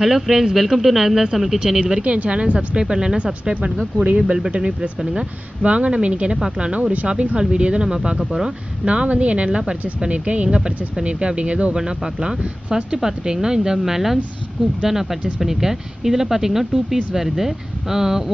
Hello friends welcome to Narmadha's Tamil kitchen இது வரைக்கும் என் சேனல் சப்ஸ்கிரைப் பண்ணலன்னா சப்ஸ்கிரைப் பண்ணுங்கள் கூடவே பெல் பட்டனையும் ப்ரெஸ் பண்ணுங்கள் வாங்க நம்ம இன்னைக்கு என்ன பார்க்கலாம்னா ஒரு ஷாப்பிங் ஹால் வீடியோ தான் நம்ம பார்க்க போகிறோம் நான் வந்து என்னென்னலாம் பர்ச்சேஸ் பண்ணியிருக்கேன் எங்கே பர்ச்சேஸ் பண்ணியிருக்கேன் அப்படிங்கிறது ஒவ்வொன்றா பார்க்கலாம். ஃபஸ்ட்டு பார்த்துட்டிங்கன்னா இந்த மெலான் ஸ்கூப் தான் நான் பர்ச்சேஸ் பண்ணியிருக்கேன் இதில் பார்த்தீங்கன்னா டூ பீஸ் வருது.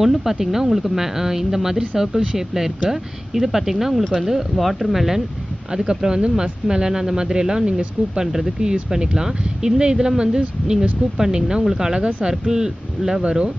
ஒன்று பார்த்தீங்கன்னா உங்களுக்கு மெ இந்த மாதிரி சர்க்கிள் ஷேப்பில் இருக்குது இது பார்த்தீங்கன்னா உங்களுக்கு வந்து வாட்டர் மெலன் அதுக்கப்புறம் வந்து மஸ்க் மெலன் அந்த மாதிரியெல்லாம் நீங்கள் ஸ்கூப் பண்ணுறதுக்கு யூஸ் பண்ணிக்கலாம். இந்த இதில் வந்து நீங்கள் ஸ்கூப் பண்ணிங்கன்னா உங்களுக்கு அழகாக சர்க்கிளில் வரும்.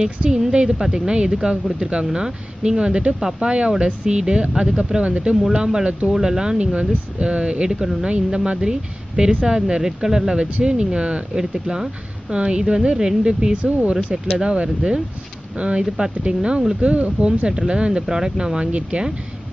நெக்ஸ்ட்டு இந்த இது பார்த்தீங்கன்னா எதுக்காக கொடுத்துருக்காங்கன்னா நீங்கள் வந்துட்டு பப்பாயாவோட சீடு அதுக்கப்புறம் வந்துட்டு முலாம்பழ தோலெல்லாம் நீங்கள் வந்து எடுக்கணும்னா இந்த மாதிரி பெருசாக இந்த ரெட் கலரில் வச்சு நீங்கள் எடுத்துக்கலாம். இது வந்து ரெண்டு பீஸும் ஒரு செட்டில் தான் வருது. இது பார்த்துட்டிங்கன்னா உங்களுக்கு ஹோம் சென்டரில் தான் இந்த ப்ராடக்ட் நான் வாங்கியிருக்கேன்.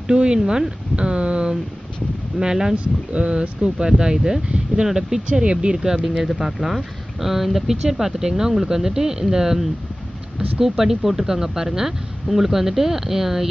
Two in one melon scooper தான் இது. இதனோட பிக்சர் எப்படி இருக்குது அப்படிங்கிறது பார்க்கலாம். இந்த பிக்சர் பார்த்துட்டிங்கன்னா உங்களுக்கு வந்துட்டு இந்த ஸ்கூப் பண்ணி போட்டிருக்காங்க பாருங்கள் உங்களுக்கு வந்துட்டு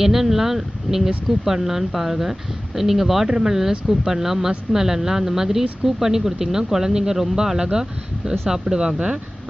என்னென்னலாம் நீங்கள் ஸ்கூப் பண்ணலான்னு பாருங்கள் நீங்கள் வாட்டர் மெலனில் ஸ்கூப் பண்ணலாம் மஸ்க் மெலன்லாம் அந்த மாதிரி ஸ்கூப் பண்ணி கொடுத்தீங்கன்னா குழந்தைங்க ரொம்ப அழகாக சாப்பிடுவாங்க.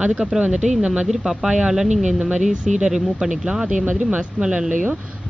அதுக்கப்புறம் வந்துட்டு இந்த மாதிரி பப்பாயால நீங்கள் இந்த மாதிரி சீடை ரிமூவ் பண்ணிக்கலாம். அதே மாதிரி மஸ்க்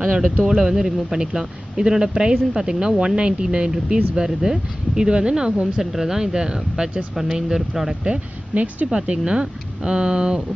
அதனோட தோலை வந்து ரிமூவ் பண்ணிக்கலாம். இதனோட ப்ரைஸ்ன்னு பார்த்தீங்கன்னா ஒன் நைன்ட்டி நைன் ருபீஸ் வருது. இது வந்து நான் ஹோம் சென்டரில் தான் இதை பர்ச்சேஸ் பண்ணேன் இந்த ஒரு ப்ராடக்ட்டு நெக்ஸ்ட்டு பார்த்தீங்கன்னா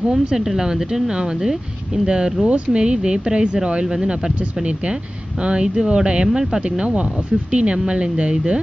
ஹோம் சென்டரில் வந்துட்டு நான் வந்து இந்த ரோஸ்மெரி வேப்பரைசர் ஆயில் வந்து நான் பர்ச்சேஸ் பண்ணியிருக்கேன் இதோட எம்எல் பார்த்தீங்கன்னா ஃபிஃப்டீன் எம்எல் இந்த இது.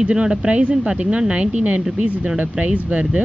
இதனோட ப்ரைஸ்ன்னு பார்த்தீங்கன்னா நைன்ட்டி நைன் ருபீஸ் இதனோட ப்ரைஸ் வருது.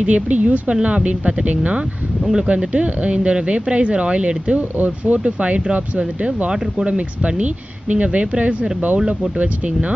இது எப்படி யூஸ் பண்ணலாம் அப்படின்னு பார்த்துட்டிங்கன்னா உங்களுக்கு வந்துட்டு இந்த வேப்பரைசர் ஆயில் எடுத்து ஒரு ஃபோர் டு ஃபைவ் ட்ராப்ஸ் வந்துட்டு வாட்டர் கூட மிக்ஸ் பண்ணி நீங்கள் வேப்பரைசர் பவுலில் போட்டு வச்சிட்டிங்கன்னா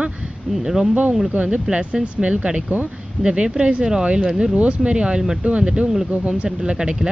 ரொம்ப உங்களுக்கு வந்து ப்ளசன்ட் ஸ்மெல் கிடைக்கும். இந்த வேப்பரைசர் ஆயில் வந்து ரோஸ்மெரி ஆயில் மட்டும் வந்துட்டு உங்களுக்கு ஹோம் சென்டரில் கிடைக்கல.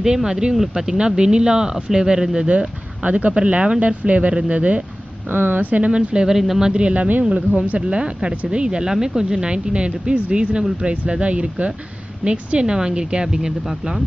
இதே மாதிரி உங்களுக்கு பார்த்தீங்கன்னா வெனிலா ஃப்ளேவர் இருந்தது. அதுக்கப்புறம் லேவண்டர் ஃப்ளேவர் இருந்தது. செனமன் ஃப்ளேவர் இந்த மாதிரி எல்லாமே உங்களுக்கு ஹோம் செட்டில் கிடச்சிது. இது எல்லாமே கொஞ்சம் நைன்ட்டி நைன் ருபீஸ் ரீசனபிள் ப்ரைஸில் தான் இருக்குது நெக்ஸ்ட் என்ன வாங்கியிருக்கேன் அப்படிங்கிறது பார்க்கலாம்.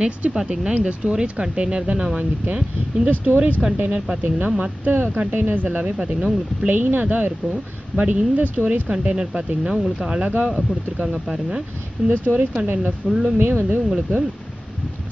நெக்ஸ்ட் பார்த்தீங்கன்னா இந்த ஸ்டோரேஜ் கண்டெய்னர் தான் நான் வாங்கியிருக்கேன். இந்த ஸ்டோரேஜ் கண்டெய்னர் பார்த்தீங்கன்னா மற்ற கண்டெய்னர்ஸ் எல்லாமே பார்த்தீங்கன்னா உங்களுக்கு பிளெயினாக தான் இருக்கும். பட் இந்த ஸ்டோரேஜ் கண்டெய்னர் பார்த்தீங்கன்னா உங்களுக்கு அழகாக கொடுத்துருக்காங்க பாருங்கள் இந்த ஸ்டோரேஜ் கண்டெய்னர் ஃபுல்லுமே வந்து உங்களுக்கு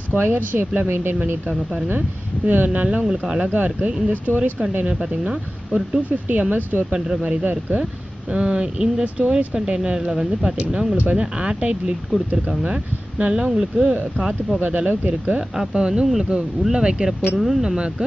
ஸ்கொயர் ஷேப்பில் மெயின்டைன் பண்ணியிருக்காங்க பாருங்கள் இது நல்லா உங்களுக்கு அழகாக இருக்குது இந்த ஸ்டோரேஜ் கண்டெய்னர் பார்த்தீங்கன்னா ஒரு டூ ஃபிஃப்டி எம்எல் ஸ்டோர் பண்ணுற மாதிரி தான் இருக்குது இந்த ஸ்டோரேஜ் கண்டெய்னரில் வந்து பார்த்தீங்கன்னா உங்களுக்கு வந்து ஏர்டைட் லிட் கொடுத்துருக்காங்க. நல்லா உங்களுக்கு காற்று போகாத அளவுக்கு இருக்குது அப்போ வந்து உங்களுக்கு உள்ளே வைக்கிற பொருளும் நமக்கு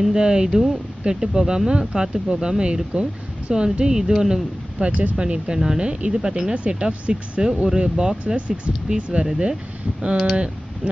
எந்த இதுவும் கெட்டு போகாமல் காற்று போகாமல் இருக்கும். ஸோ வந்துட்டு இது ஒன்று பர்ச்சேஸ் பண்ணியிருக்கேன் நான். இது பார்த்திங்கன்னா செட் ஆஃப் சிக்ஸு ஒரு பாக்ஸில் சிக்ஸ் பீஸ் வருது.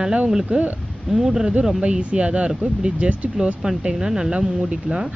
நல்லா உங்களுக்கு மூடுறது ரொம்ப ஈஸியாக தான் இருக்கும். இப்படி ஜஸ்ட் க்ளோஸ் பண்ணிட்டீங்கன்னா நல்லா மூடிக்கலாம்.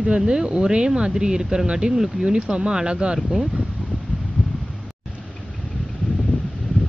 இது வந்து ஒரே மாதிரி இருக்கிறங்காட்டி உங்களுக்கு யூனிஃபார்மாக அழகாக இருக்கும்.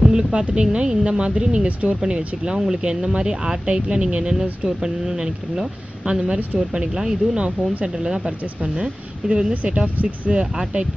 உங்களுக்கு பார்த்துட்டிங்கன்னா இந்த மாதிரி நீங்கள் ஸ்டோர் பண்ணி வச்சுக்கலாம். உங்களுக்கு எந்த மாதிரி ஆர்ட் டைட்டில் நீங்கள் என்னென்ன ஸ்டோர் பண்ணணும்னு நினைக்கிறீங்களோ அந்த மாதிரி ஸ்டோர் பண்ணிக்கலாம். இதுவும் நான் ஹோம் சென்டரில் தான் பர்ச்சேஸ் பண்ணேன். இது வந்து set of six airtight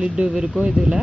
lid இருக்கும் இதில்.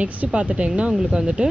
நெக்ஸ்ட்டு பார்த்துட்டிங்கன்னா உங்களுக்கு வந்துட்டு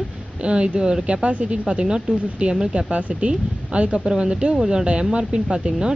இது ஒரு கெப்பாசிட்டின்னு பார்த்தீங்கன்னா டூ ஃபிஃப்டி எம்எல் கெப்பாசிட்டி அதுக்கப்புறம் வந்துட்டு இதோட எம்ஆர்பின்னு பார்த்தீங்கன்னா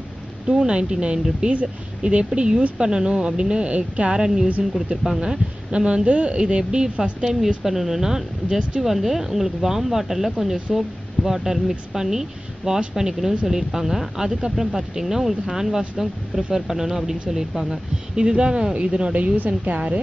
டூ நைன்ட்டி நைன் ருபீஸ் இதை எப்படி யூஸ் பண்ணணும் அப்படின்னு கேர் அண்ட் யூஸ்ன்னு கொடுத்துருப்பாங்க. நம்ம வந்து இதை எப்படி ஃபஸ்ட் டைம் யூஸ் பண்ணணும்னா ஜஸ்ட்டு வந்து உங்களுக்கு வார்ம் வாட்டரில் கொஞ்சம் சோப் வாட்டர் மிக்ஸ் பண்ணி வாஷ் பண்ணிக்கணும்னு சொல்லியிருப்பாங்க. அதுக்கப்புறம் பார்த்துட்டிங்கன்னா உங்களுக்கு ஹேண்ட் வாஷ் தான் ப்ரிஃபர் பண்ணணும் அப்படின்னு சொல்லியிருப்பாங்க. இதுதான் இதனோட யூஸ் அண்ட் கேரு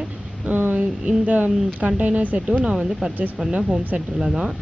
இந்த கண்டெய்னர் செட்டும் நான் வந்து பர்ச்சேஸ் பண்ணேன் ஹோம் சென்டரில் தான்.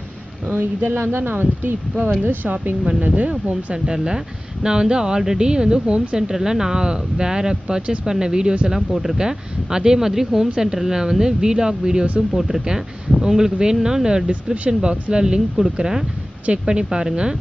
இதெல்லாம் தான் நான் வந்துட்டு இப்போ வந்து ஷாப்பிங் பண்ணது ஹோம் சென்டரில் நான் வந்து ஆல்ரெடி வந்து ஹோம் சென்டரில் நான் வேறு பர்ச்சேஸ் பண்ண வீடியோஸ் எல்லாம் போட்டிருக்கேன். அதே மாதிரி ஹோம் சென்டரில் வந்து வீலாக் வீடியோஸும் போட்டிருக்கேன். உங்களுக்கு வேணும்னா இந்த டிஸ்கிரிப்ஷன் பாக்ஸில் லிங்க் கொடுக்குறேன். செக் பண்ணி பாருங்கள்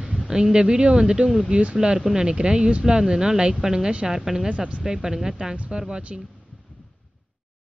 இந்த வீடியோ வந்துட்டு உங்களுக்கு யூஸ்ஃபுல்லாக இருக்கும்னு நினைக்கிறேன். யூஸ்ஃபுல்லாக இருந்ததுன்னா லைக் பண்ணுங்கள் ஷேர் பண்ணுங்கள் சப்ஸ்கிரைப் பண்ணுங்கள் தேங்க்ஸ் ஃபார் வாட்சிங்